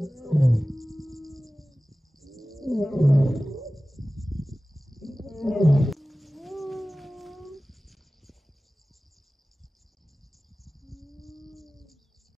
Mm-hmm.